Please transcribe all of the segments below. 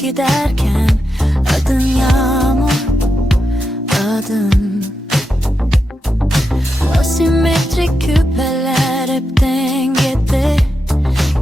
giderken Adın Yağmur Adın. Asimetrik küpeler hep dengede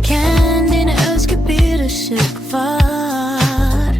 Kendine özgü bir ışık var.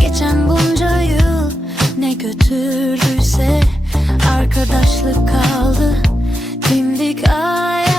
Geçen bunca yıl ne götürdüyse Arkadaşlık kaldı dimdik ayakta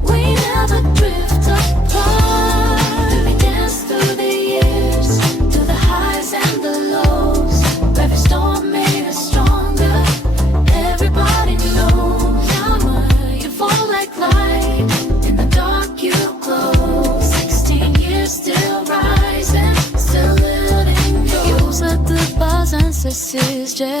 sessizce.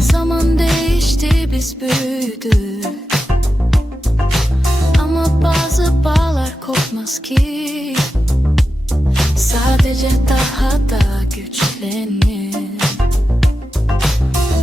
Zaman değişti biz büyüdük. Ama bazı bağlar kopmaz ki. Sadece daha da güçlenir.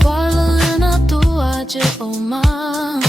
Varlığına duacı olmam.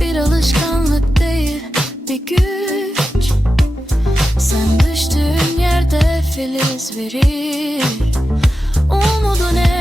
Bir alışkanlık değil bir güç. Sen düştüğün yerde filiz verir Umudun en